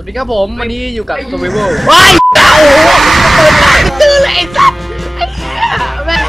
สวัสดีครับผม วันนี้อยู่กับ Survival ว้ายโอ้โหเปิดปากกระตือเลยไอ้สัสไอ้เหี้ยแม่ง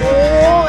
โอ้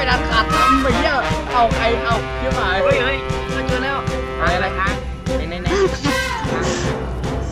ยนัดขาดทำไปเหี้ยเอาใครเอาเชื่อหมายเฮ้ยเฮ้ยเจอแล้วอะไรอะไรคะไหนไหนไหน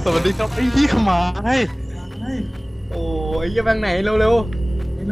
สวัสดีครับไอ้ยี่ขมาให้โอ้ยเหี้ยแบงไหนเร็วเร็ว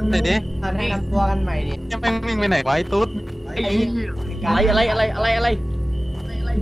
ไหนดิมาแนะนำตัวกันใหม่ดิยังแม่งวิ่งไปไหนวะไอ้ตุ๊ดไอ้เหี้ยอะไรอะไรอะไรอะไรอะไร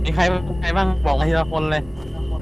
มีใครใครบ้างบอกมาทีละคนเลย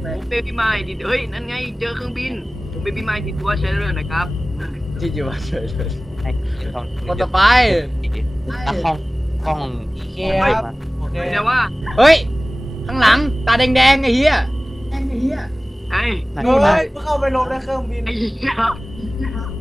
ผมเบบี้ไม้ดิเฮ้ย นั่นไง เจอเครื่องบิน ผมเบบี้ไม้ติดตัวใช้เรื่องนะครับที่อยู่เฉยเลยไอ้ตอนคนต่อไปตะคองกล้องโอเคครับโอเคแต่ว่า เฮ้ย ข้างหลัง ตาแดงๆไอ้เหี้ยไอ้เหี้ยไอ้ไหนเฮ้ไหนยเข้าไปลงในเครื่องบินไอ้เหี้ย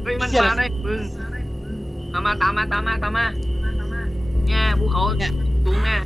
เฮ้ยมันมาได้มึงมามาตามมาตามมาตามมาเนี่ยภูเขาสูงแน่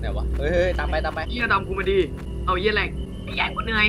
ไหนวะ เฮ้ยเฮ้ยตามไปตามไปเหี้ยดำกูมาดี เอาเหี้ยแหลกไอ้ ใหญ่กูเหนื่อย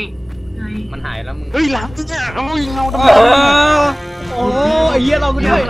มันหายแล้วมึงเฮ้ยหลังเนี่ยเอายิงเอาเอทำไมอโอ้ไอ้เหี้ยเราก็ด้วย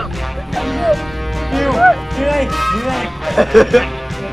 หิวเหนื่อยเหนื่อย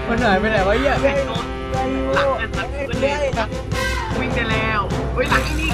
มันหายไปไหนวะเหี้ยเหนื่อยเหนื่อยเหนื่อยวิ่งได้แล้วเฮ้ยหลังไอ้นี่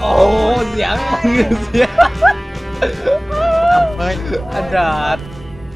โอ้เสียงเสียงเฮ้ยอันดาด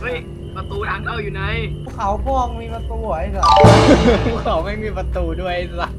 เฮ้ยประตูทางเข้าอยู่ไหนภูเขาพวงมีประตูไอ้เหรอภูเขาไม่มีประตูด้วยไอ้สัส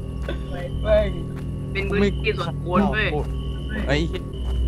แม่งเป็นพื้นที่ส่วนบุคคลเว้ยไอ้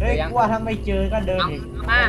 เฮ้ยกูว่าถ้าไม่เจอก็เดินเอาอีกมา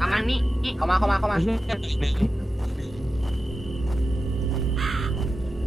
ตามมานี่นี่เข้ามาเข้ามาเข้ามา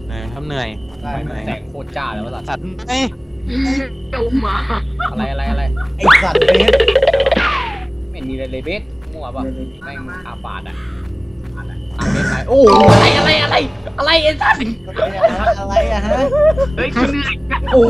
เหนื่อยครับเหนื่อยได้ไหมแสงโคตรจ้าเลยวะสัสสัตว์ไอ้เจ้าหมาอะไรอะไรอะไรไอสัตว์เบสไม่มีเลยเลยเบสมั่วป่ะแม่งอาปาดอะ อาเบสไปโอ้อะไรอะไรอะไรอะไรไอ้สัสอะไรอะฮะเฮ้ยกูเหนื่อยโอ้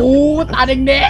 ตาแดงแดง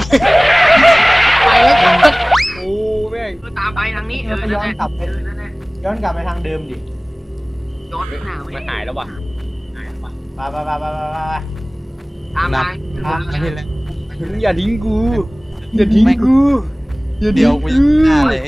ไปแล้วสัสโอ้แม่งเออตามไปทางนี้เอเอออย้นั่อนนแหละกลับไปนั่นแหละย้อนกลับไปทางเดิมดิย้อนหนาวมันหายแล้วว่ะไปไปไปไปไปไปตามมาไอ้ที่แล้วมึงอย่าทิ้งกูอย่าทิ้งกูอย่าเดีทิ้ยวงกูกูยิงหน้าเลย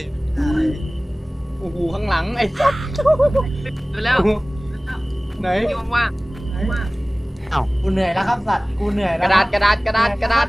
โอ้โหข้างหลังไอ้สัสเออแล้วไหนที่ว่างกูเหนื่อยแล้วครับสัตว์กูเหนื่อยกแล้วระดาษกระดาษกระดาษกระดาษ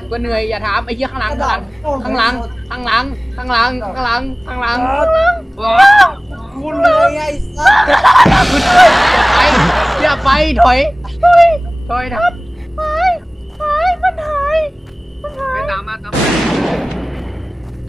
กูก็เหนื่อยอย่าถามไอ้เหี้ยข้างหลังข้างหลังข้างหลังข้างหลังข้างหลังข้างหลังข้างหลังๆว้าวกูเหนื่อยไอ้สัตว์ไปอย่าไปถอยถอยถอยทับไปไปมันหายมันหาไปยตามมาตามม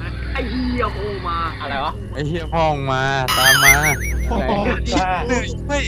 าไอ้เหี้ยโผล่มาอะไรวะ ไอ้เหี้ยพ่องมาตามมาไหนเหนื่อยเฮ้ย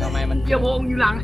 ทำไมมันเหี้ยโผล่อยู่หลัง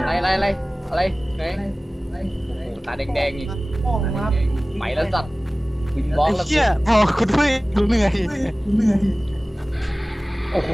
อะไรอะไรอะไรอะไรไหนโอ้โหตาแดงๆอีกห้องครับไปแล้วสัตว์วินบล็อกไอ้แล้วเหี้ยพอกูด้วยกูเหนื่อยโอ้โห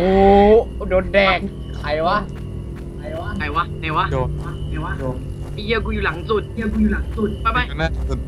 โดนแดกใครวะใครวะไหนวะไหนวะโดไหนวะ ไอ้เหี้ยกูอยู่หลังสุดเหี้ยกูอยู่หลังสุดไปไปอยู่หน้าสุด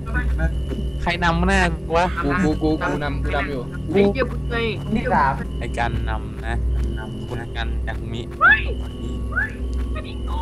ใครนำหน้ากูวะกูกูกูกูนำกูนำอยู่ไอ้เหี้ยกูเหนื่อยที่สามไอ้กันนำนะคุณกันจากมิไม่ได้กู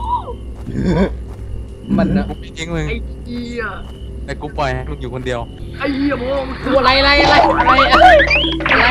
มันนะกูไม่ทิ้งมึงไอ้เหี้ยแต่กูปล่อยให้มึงอยู่คนเดียวไอ้เหี้ยโผล่มากูอะไรอะไรอะไรอะไรอะไรอะไร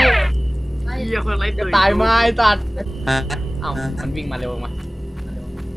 ไอ้เหี้ยคนไรจะเกิดตายไหมาไอ้สัตว์ฮะเอ้ามันวิ่งมาเร็วมา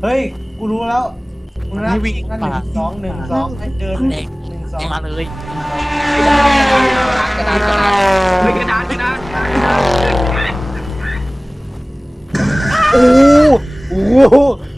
เฮ้ยกูรู้แล้วมึง นะให้วิ่งนั่นหป่านึ่งสองหนึ่งสองให้เดินหเด็กนึ่งสองมาเลยกระดาษกระดาษเฮ้ยกระดานกระดานโอ้โหโอ้โห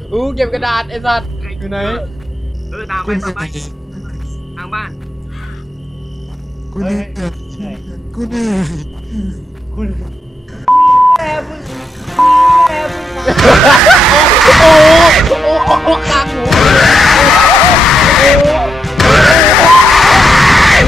โอ้โหเก็บกระดาษไอ้สัตว์อยู่ไหนเออตามไปตามไปทางบ้านกูเหนื่อยเหนื่อยกูเหนื่อยคุณแม่มึงแม่มึงมาโอ้โหโอ้โหกลางหูโอ้โหไอ้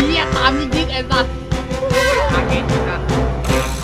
เหี้ยตามจริงๆไอ้สัตว์ทางนี้นะตาม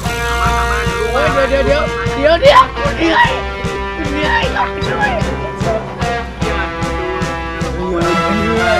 มาตามมาโอ้ยเดี๋ยวเดี๋ยวเดี๋ยวเดี๋ยวเดี๋ยวเหนื่อยเหนื่อยครับช่วยเหนื่อยเหนื่อย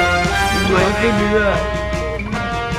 เหนื่อยเหนื่อย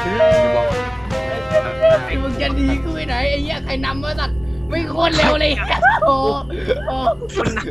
เหนื่อยจะบอกไอ้มึงจะดีกูไปไหนไอ้เหี้ยใครนำวะสัตว์ไม่โคตรเร็วเลยโอ้โอ้คนหนัก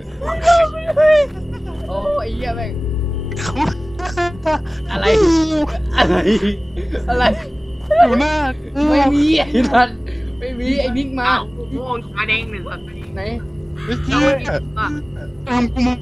โอ้ไอ้เหี้ยแม่ง อะไร อะไร อะไร อยู่หน้าไม่มีไอ้สัตว์ไม่มีไอ้นิกมาอ้าวโม่งตาแดงหนึ่งสัตว์ไหนไอ้เหี้ยตามกูมา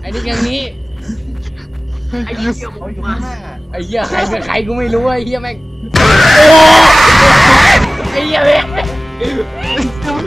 ไอ้นิกอย่างนี้ไอ้เหี้ยเขาอยู่มาข้างหน้าไอ้เหี้ยใครเป็นใครกูไม่รู้ไอ้เหี้ยแม่งโอ้ไอ้เหี้ยแม่ง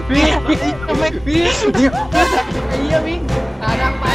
พี่พี่พี่ไอ้เหี้ยวิ่งหาทางไป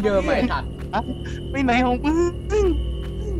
ที่เดิมอะไอ้สัตว์ไปไหนของมึง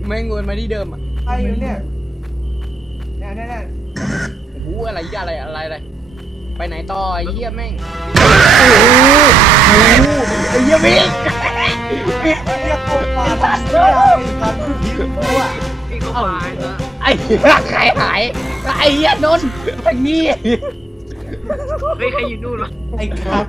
แม่งวนมาที่เดิมอะใครอยู่เนี่ยเนี่ยเนี่ยเนี่ยโอ้โหอะไรเหี้ยอะไรอะไรอะไรไปไหนต่อไอ้เหี้ยแม่งโอ้โหไอ้เหี้ยวิ่งเรียกตัวปลาทำเหี้ยอะไรกันยิงกูอะพี่เข้ามาไอ้เนอะไอ้เหี้ยใครหายไอ้เหี้ยนนท์ทางนี้เฮ้ยใครอยู่นู่นวะไอ้ครับ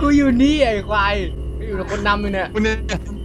กูอยู่นี่ไอ้ควายกู อยู่กับคนนำอยู่เนี่ยกูเนี่ย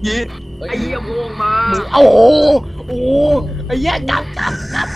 ยี่เฮ้ยไอ้เหี้ยโพงมามึงโอ้โหโอ้โหไอ้เหี้ยจับจับจับ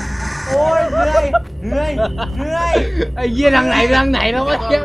โอ้ยเหนื่อยเหนื่อยเหนื่อยไอ้เหี้ยทางไหนทางไหนแล้ววะเหี้ย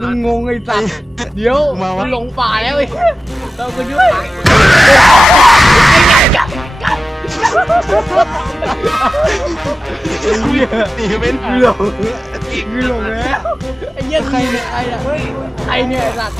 มึงงงไอ้สัตว์เดี๋ยวมันหลงป่าแล้วไอ้เหี้ยเราไปด้วยไอ้เหี้ยจับจับไอ้เหี้ยหนีเป็นหลงคือหลงแล้วไอ้เหี้ยใครเนี่ยใครอะเฮ้ยใครเนี่ยไอ้สัตว์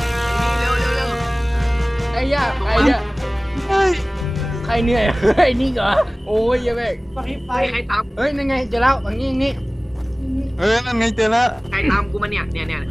ไอ้เหี้ยใครเนี่ยเฮ้ยใครเนี่ยไอ้นี่เหรอ โอ้ยเหี้ยังไงปริบไปไปใครตามเฮ้ยนั่นไงเจอแล้วฝั่งนี้นี่เออนั่นไงเจอแล้วใครตามกูมาเนี่ยเนี่ยเนี่ย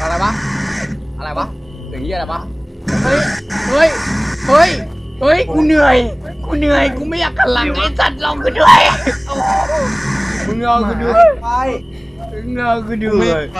อะไรวะ อะไรวะเสียงเหี้ยอะไรวะ เฮ้ย เฮ้ย เฮ้ย เฮ้ย กูเหนื่อย กูเหนื่อย กูไม่อยากกันหลังไอ้สัตว์ลองกูด้วยโอ้โหมึงรอกูด้วยไปมึ งรอกูด้ไม่วยไป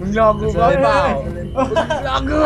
มึงรอกูเปล่าเปล่ามึงรอกู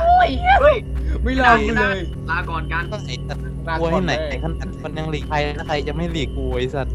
โอ้ยเฮ้ยไม่รอกูเลยลาก่อนกันไอ้สัตว์กลัวที่ไหนไอ้ขนาดมันยังหลีกใครแล้วใครจะไม่หลีกกูไอ้สัตว์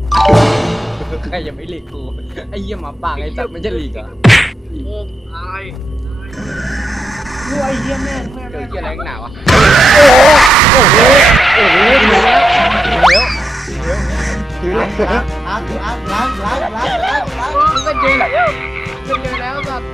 ใครยังไม่หลีกกูไอ้เหี้ยหมาป่าไอ้สัตว์ไม่ใช่หลีกเหรอโอ้ตายดูไอ้เหี้ยแม่งแม่งเจอแม่งเหี้ยอะไรกันหนาวะโอ้โหโอ้โหโอ้โหถึงแล้วถึงแล้วถึงแล้วล้างล้างล้างล้าง ล้างล้างล้างมึงก็เจอแล้วก็เจอแล้วสัตว์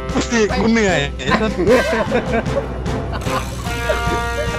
กูเหนื่อย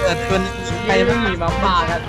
แต่ตัวนี้ใครไม่ไม่มีมาป่ากัน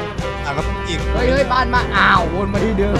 อะก็ต้องยิงเฮ้ยเฮ้ยบ้านมาอ้าววนมาที่เดิม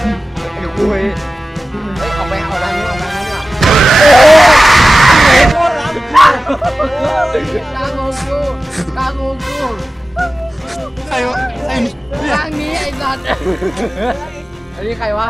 ไอ้คุยเฮ้ยออกไปเอาทางนู้นออกทางนู้นดีกว่าโคตรล้างตาโงกูตาโงกูใครวะใครทางนี้ไอ้สัตว์อันนี้ใครวะ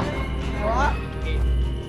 วะ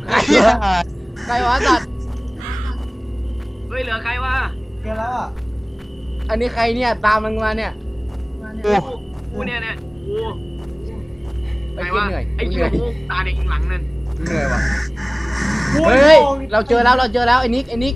ใครวะ ใครวะสัตว์เฮ้ยเหลือใครวะเกแล้วอะอันนี้ใครเนี่ยตามมันมาเนี่ยโอ้กูเนี่ยเนี่ยกูไอ้ใครเหี้ยวะเหนื่อยไอ้เหเหี้นื่ยอยโพงตาแดงหลังนั่นเหนื่อยว่ะเฮ้ยเราเจอแล้วเราเจอแล้วไอ้นิกไอ้นิก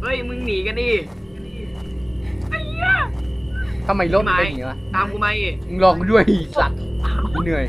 เฮ้ยมึงหนีกันดิไอ้เหี้ยทำไมรถมันเป็นอย่างนี้วะตามกูมาอีกมึงรอกูด้วยไอ้สัตว์กูเหนื่อย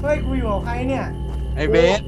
เฮ้ยกูอยู่กับใครเนี่ยไอ้เบส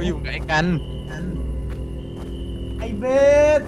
กูอยู่กับไอ้กัน ไอ้เบส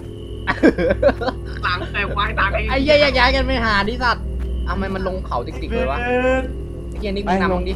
หลังแต่ควายตามไอ้ไอ้เหี้ยแยกย้ายกันไปหาดิสัตว์อะทำไมมันลงเขาติ๊กๆเลยวะเบสไอ้เหี้ยนิกมึงนำมึงดิ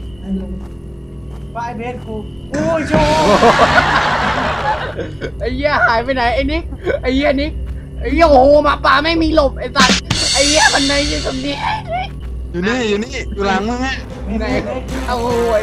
ว่าไอ้เบสกูกูโชว์ไอ้เหี้ยหายไปไหนไอ้นิกไอ้เหี้ยนิกไอ้เหี้ยโอ้โหหมาป่าไม่มีหลบไอ้สัตว์ไอ้เหี้ยมันในอยู่ตรงนี้อยู่นี่อยู่นี่อยู่หลังมึงอะ ไหนเอาโอ้ย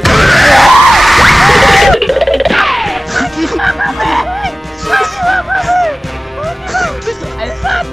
ไอ้สัตว์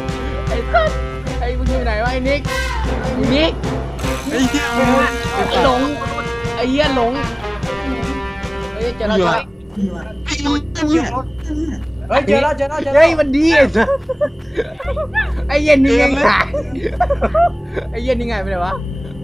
ไอ้สัตว์ไอ้มึงอยู่ไหนวะไอ้นิกนิกไอ้เหี้ยมึงไอ้หลงไอ้เหี้ยหลงเฮ้ยเจอแล้วเจอแล้วไอ้มึงเนี่ยเฮ้ยเจอแล้วเจอแล้วเจอแล้วเฮ้ยมันดีไอ้สัสไอ้เย็นนี่ไงหายไอ้เย็นนี่ไงไปไหนวะ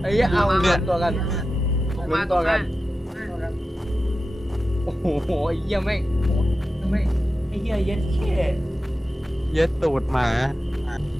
ไอ้เหี้ยเอารวมตัวกันมาตัวกัน โอ้โหไอ้เหี้ยแม่งแม่งไอ้เหี้ยเย็ดเขี้ยเย็ดตูดหมา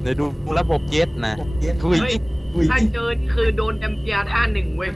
เดี๋ยวดูระบบเย็ดนะคุยเฮ้ยคุยถ้าเจอนี่คือโดนเต็มเกียร์ท่าหนึ่งเว้ย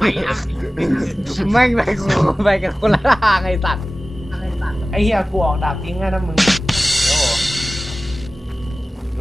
ไปนะแม่งไปกูไปกันคนละทางไอ้สัตว์ไอ้เหี้ยกูออกดาบทิ้งให้นะมึง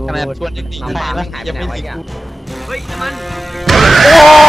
ขนาดชวนยังดีอยู่ไหนวะยังไม่ถึงกูเฮ้ยน้ำมันโอ้ยไอ้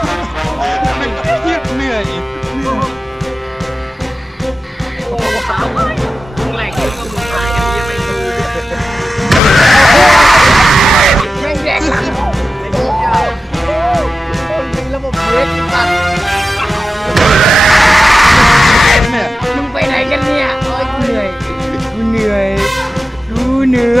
เนื้อ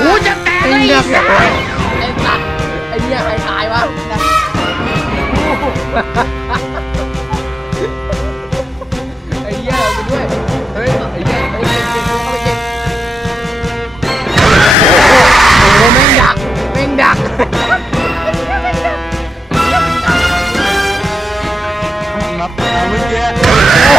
หูจะแตกเลยไอ้สัตว์ไอ้เนี่ยใครตายวะ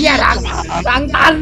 หี้ยหลังหลังตัน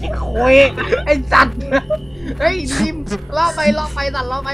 ไอ้คุยไอ้สัตว์เฮ้ยดิมล่อไปล่อไปสัตว์ล่อไป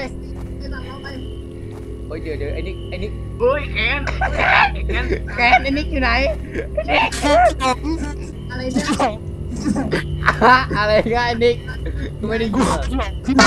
เฮ้ยเดี๋ยวเดี๋ยวไอ้นิกไอ้นิกเฮ้ยแคนแคนแกไอ้นิกอยู่ไหนไอ้นิกอะไรเนี่ยอะไรกันไอ้นิกกูไม่ได้ยิน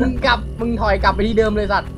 มึงกลับมึงถอยกลับไปที่เดิมเลยสัตว์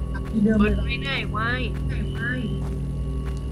เปิดไฟแน่ไว้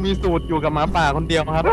มีสูตรอยู่กับหมาป่าคนเดียวครับ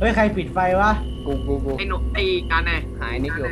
เฮ้ยใครปิดไฟวะ กูกูกูไอ้หนไอ้การไงหายนิกอยู่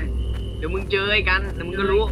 เดี๋ยวมึงเจอไอ้กันเดี๋ยวมึงก็รู้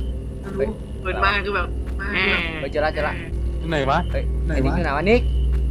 เฮ้ยเปิดมาคือแบบแหมเฮ้ยเจอแล้วเจอแล้วที่ไหนวะเฮ้ยไอ้นิกอยู่ไหนวะนิก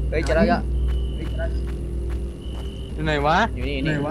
เฮ้ยเจอแล้วเจอที่ไหนวะอยู่นี่นี่ไ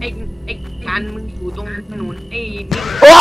ไอ้ไอ้การมึงอยู่ตรงถนนไอ้นี่โอ้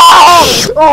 โอ้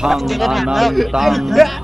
ทางอนันตัง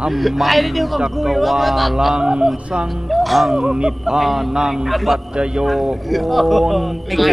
อัมมังจักรวาลังสังขังนิพพานังปัจจโยโคนตุ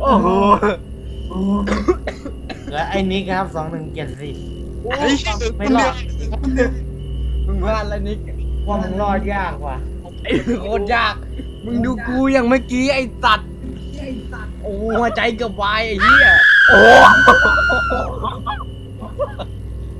โอ้โหและไอ้นิกครับสองหนึ่งเจ็ดสี่ไอ้ไม่รอดมึงพลาดแล้วนิกว่ามึงรอดยากว่ะโคตรยาก มึงดูกูอย่างเมื่อกี้ไอ้สัตว์โอ้หัวใจเกือบวายไอ้เหี้ยโอ้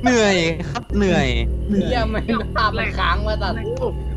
เหนื่อยครับเหนื่อยเหี้ยมันภาพมันค้างมาสัตว์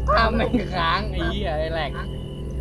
ภาพมันค้างไอ้เหี้ยไอ้แหลก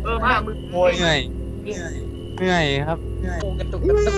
เออภาพมึงเหนื่อยเหนื่อยครับโอ้กระตุกกระตุก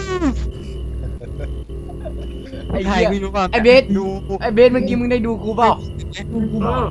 ไอ้ไทยเหี้ยไม่รู้ว่าไอ้เบสดูไอ้เบสเมื่อกี้มึงได้ดูกูเปล่าเออ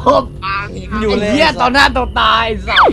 พบปางอยู่เลยไอ้เหี้ยต่อหน้าต่อตาไอ้สัตว์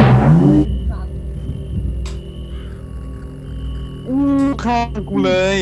อู้ข้างกูเลย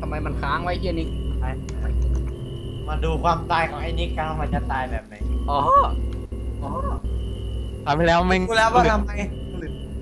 ทำไมมันค้างไว้เหี้ยนิกไปมาดูความตายของไอ้นิกกันว่ามันจะตายแบบไหนอ๋อทำไปแล้วแม่งกูแล้วว่าทำไม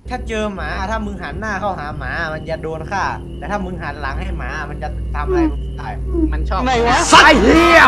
ถ้าเจอหมาถ้ามึงหันหน้าเข้าหาหมา มันจะโดนฆ่า แต่ถ้ามึงหันหลังให้หมา มันจะทำอะไรมึงตายมันชอบไหนวะไอ้เหี้ย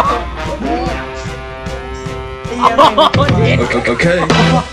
ไอ้เหี้ยแม่งโอ้เด็ด Okay.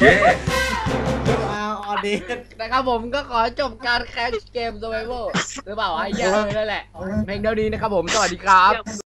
Yeah. เอาออดีตนะครับผมก็ขอจบการแคสเกม Survival หรือเปล่าไอ้เหี้ยเออนั่นแหละเพลงเดียวนี้นะครับผม สวัสดีครับ